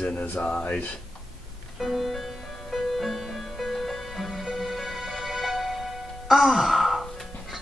In his eyes. Ah,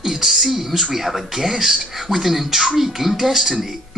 it seems we have a guest with an intriguing destiny.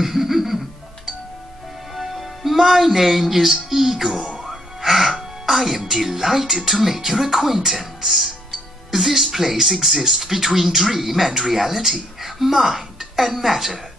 My name is Igor. I am delighted to make your acquaintance. This place exists between dream and reality, mind and matter.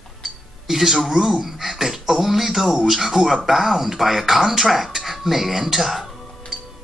It is a room that only those who are bound by a contract may enter.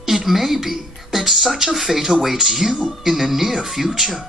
It may be that such a fate awaits you in the near future.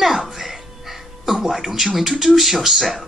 Now then, why don't you introduce yourself?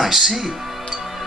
I see.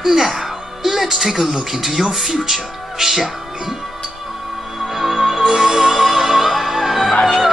Now, let's take a look into your future, shall we? Magic.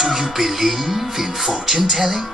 Do you believe in fortune telling?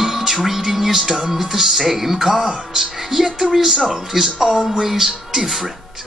Each reading is done with the same cards, yet the result is always different.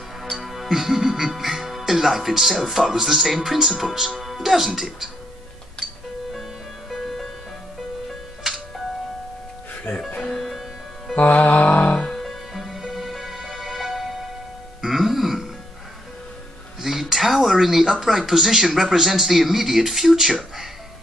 Life itself follows the same principles, doesn't it? Ah. The tower in the upright position represents the immediate future.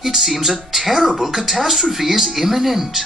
It seems a terrible catastrophe is imminent.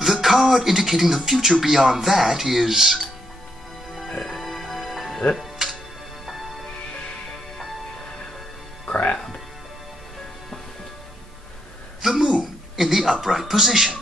The card indicating the future beyond that is. Crab. the moon in the upright position.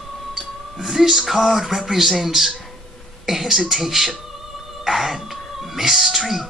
This card represents hesitation and mystery.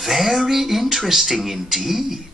Very interesting indeed.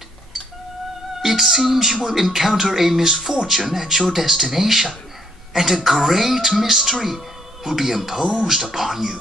It seems you will encounter a misfortune at your destination, and a great mystery will be imposed upon you.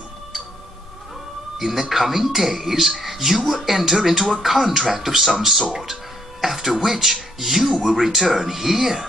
In the coming days, you will enter into a contract of some sort, after which you will return here.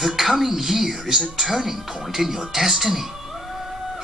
The coming year is a turning point in your destiny.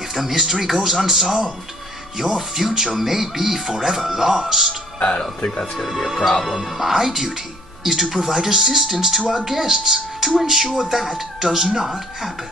If the mystery goes unsolved, your future may be forever lost. I don't think that's going to be a problem. My duty is to provide assistance to our guests to ensure that does not happen.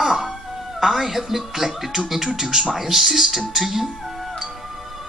Ah, I have neglected to introduce my assistant to you.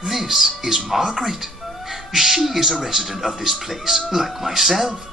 This is Margaret. She is a resident of this place, like myself.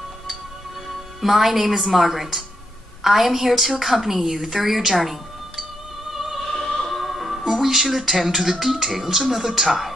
My name is Margaret. I am here to accompany you through your journey. We shall attend to the details another time.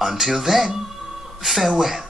Until then, farewell.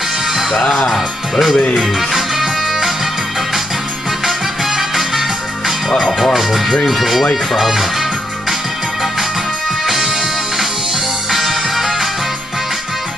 Ah, Stop. Boobies. What a horrible dream to awake from.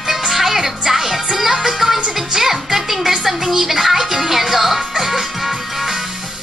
I'm tired of diets. Enough with going to the gym. Good thing there's something even I can handle.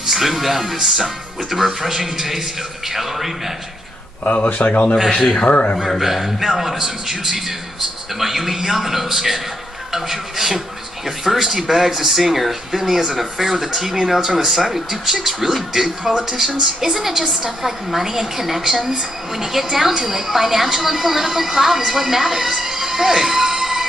Slim down this summer with the refreshing taste of calorie magic. Well, it looks like I'll never see her ever again. back. Now on to some juicy news. The Mayumi Yamano scandal. I'm sure everyone is If first he bags a singer, then he has an affair with a TV announcer on the side. Do chicks really dig politicians? Isn't it just stuff like money and connections? When you get down to it, financial and political clout is what matters. Hey,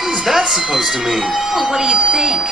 what is that supposed to mean? Well, what do you think?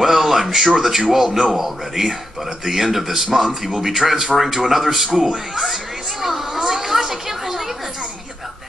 Well, I'm sure that you all know already, but at the end of this month, he will be transferring to another school. Oh my gosh, I can't believe this.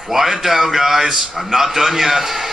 Quiet down, guys. I'm not done yet.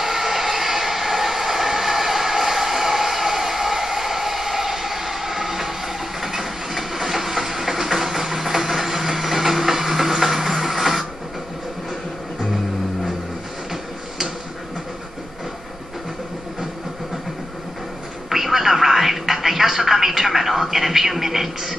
Yasogami terminal in a few minutes.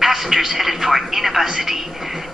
Passengers headed for Inaba City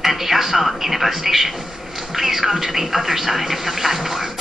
and Yaso Inaba Station, please go to the other side of the platform.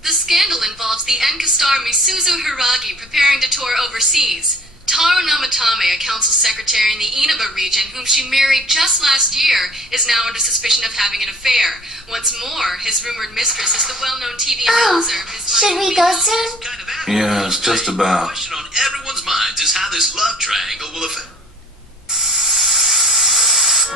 The scandal involves the Enka star Misuzu Hiiragi preparing to tour overseas. Taro Namatame, a council secretary in the Inaba region, whom she married just last year, is now under suspicion of having an affair. What's more, his rumored mistress is the well-known TV Oh, announcer, Miss should we go soon? kind of Yeah, it's just The about. question on everyone's minds is how this love triangle will affect.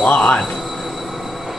Plot.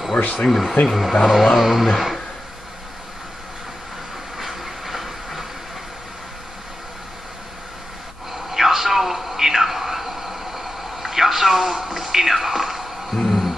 Worst thing to be thinking about alone. Yaso Inaba. Yaso Inaba. Hmm.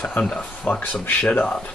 Time to fuck some shit up.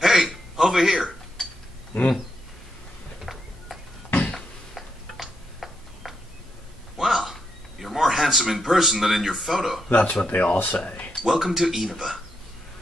Hey, over here. Hmm. Well, you're more handsome in person than in your photo. That's what they all say. Welcome to Inaba.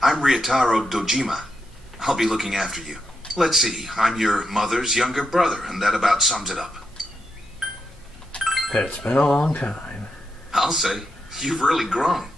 I'm Ryotaro Dojima. I'll be looking after you. Let's see, I'm your mother's younger brother, and that about sums it up. It's been a long time. I'll say, you've really grown.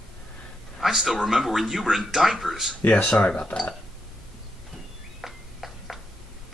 I still remember when you were in diapers. Yeah, sorry about that.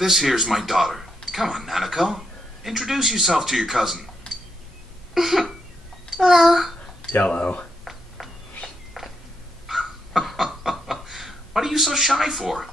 This here's my daughter. Come on, Nanako. Introduce yourself to your cousin. Hello. Yellow. What are you so shy for?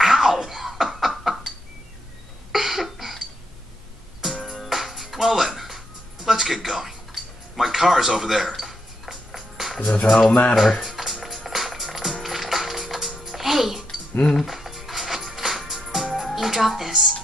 Ow! well then, let's get going. My car's over there. As if that'll matter. Hey, Hmm. You dropped this.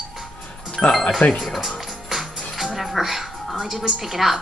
Oh, I thank you. Whatever. All I did was pick it up.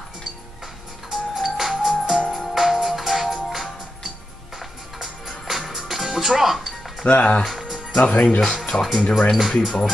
What's wrong? Ah, nothing, just talking to random people.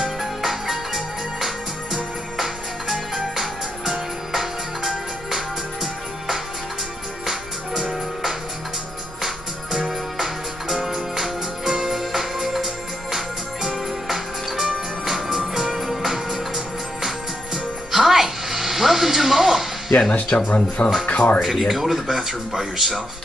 Yeah, nice job running in front of a car, Can you go to the bathroom by yourself?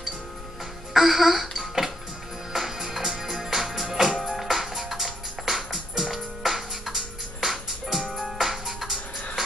Uh-huh.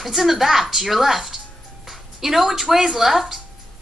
It's in the back, to your left. You know which way's left?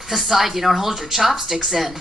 The side you don't hold your chopsticks in.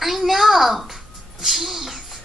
I know. Jeez.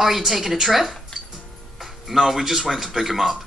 Are you taking a trip? No, we just went to pick him up.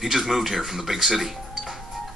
He just moved here from the big city.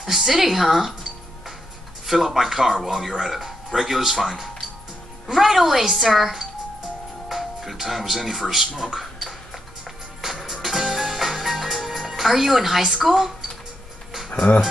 The city, huh? Fill up my car while you're at it. Regular's fine. Right away, sir. Good time as any for a smoke. Are you in high school? Huh?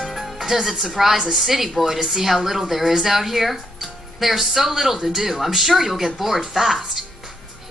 Does it surprise a city boy to see how little there is out here? There's so little to do, I'm sure you'll get bored fast.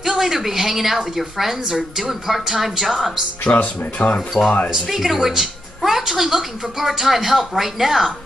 You'll either be hanging out with your friends or doing part time jobs. Trust me, time flies. Speaking of which, we're actually looking for part time help right now.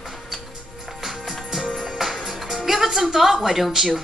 Give it some thought, why don't you?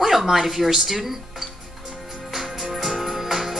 We don't mind if you're a student.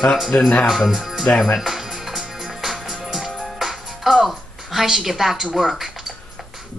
That didn't happen. Damn it. Oh, I should get back to work.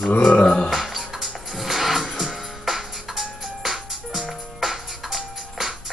Ugh.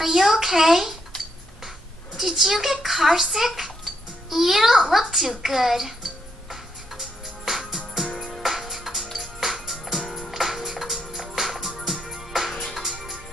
Are you okay? Did you get car sick? You don't look too good.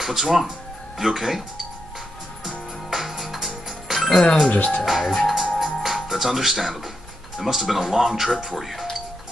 What's wrong? You okay? I'm just tired. That's understandable. It must have been a long trip for you.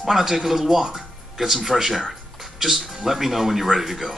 Why not take a little walk? Get some fresh air. Just let me know when you're ready to go.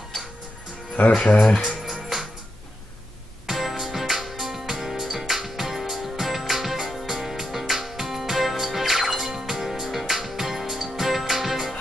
Okay.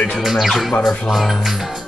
Slowly to the magic butterfly.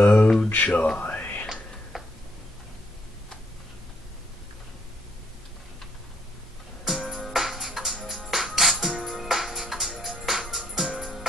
Oh joy.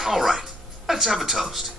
All right, let's have a toast.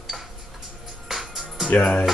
Yay.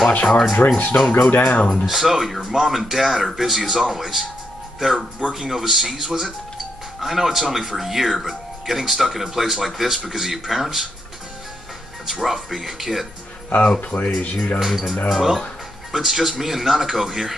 Watch how our drinks don't go down. So, your mom and dad are busy as always. They're working overseas, was it? I know it's only for a year, but getting stuck in a place like this because of your parents? It's rough being a kid. Oh, please, you don't even know. Well, it's just me and Nanako here,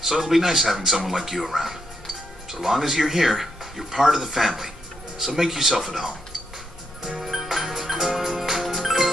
so it'll be nice having someone like you around. So long as you're here, you're part of the family. So make yourself at home.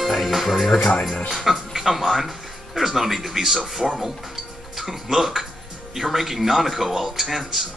Thank you for your kindness. Come on, there's no need to be so formal. Look, you're making Nanako all tense.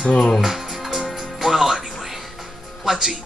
Hmm. Eat.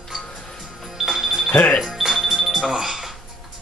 Hey, Oh,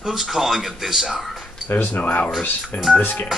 who's calling at this hour? there's no hours in this game.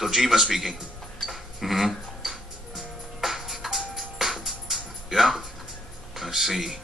Dojima speaking. Mm hmm. Yeah. I see.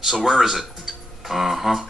So where is it? Uh huh.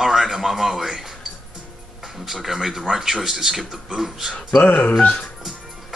All right, I'm on my way. Looks like I made the right choice to skip the booze. Booze.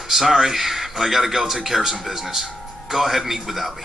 Sorry, but I gotta go take care of some business. Go ahead and eat without me.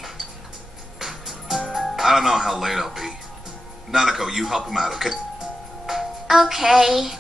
I don't know how late I'll be. Nanako, you help him out, okay? Okay.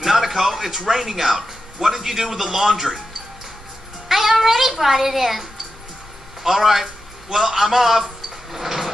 Nanako, it's raining out. What did you do with the laundry? I already brought it in. All right. Well, I'm off.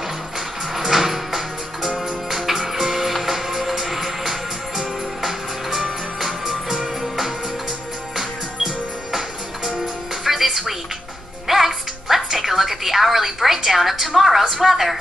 Breakdown of tomorrow's weather.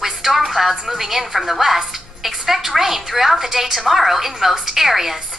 With storm clouds moving in from the west, expect rain throughout the day tomorrow in most areas.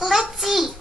Let's see.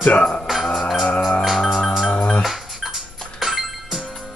Duh.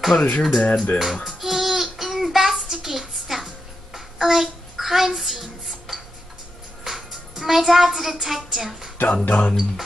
What does your dad do? He investigates stuff, Like crime scenes. My dad's a detective. Dun dun.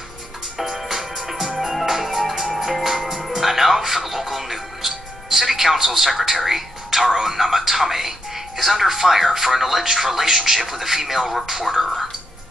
And now for the local news. City Council Secretary Taro Namatame is under fire for an alleged relationship with a female reporter.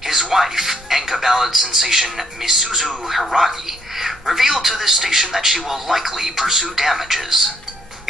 His wife, Enka ballad sensation Misuzu Hiiragi, revealed to this station that she will likely pursue damages.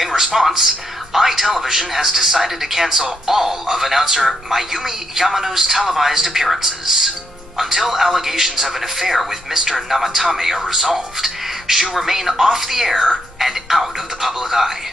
In response, iTelevision has decided to cancel all of announcer Mayumi Yamano's televised appearances. Until allegations of an affair with Mr. Namatame are resolved, she'll remain off the air and out of the public eye.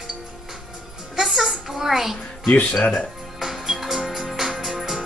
This is boring. You said it.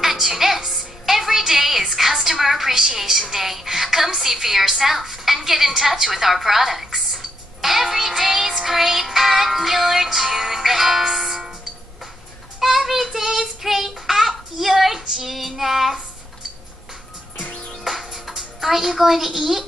At Junes, every day is Customer Appreciation Day. Come see for yourself and get in touch with our products. Every day's great at your Junes. Every day's great at your Junes. Aren't you going to eat?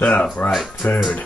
Oh, right, food.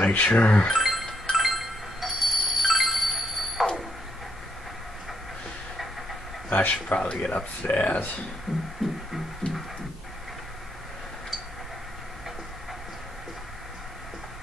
Make sure. I should probably get upstairs.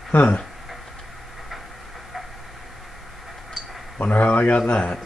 Huh. Wonder how I got that.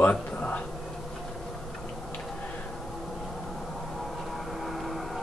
What the?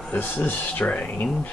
This is strange.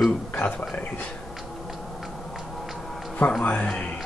Ooh, pathways. Front way.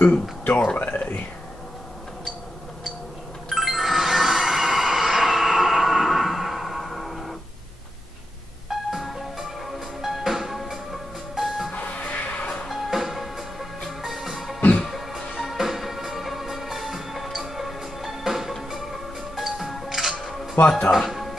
Ooh, doorway. What the?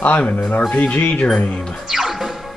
I'm in an RPG dream.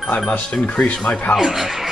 I must increase my power.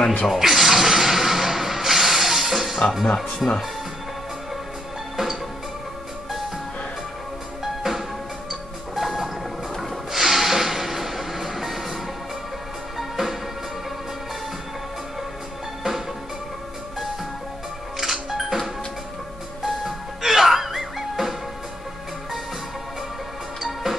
Elemental. Ah, nuts, nuts.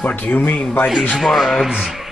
What do you mean by these words?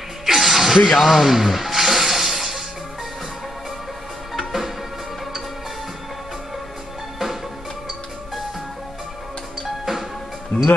No!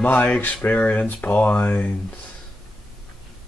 My experience points.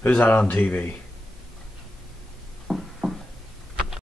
Who's that on TV?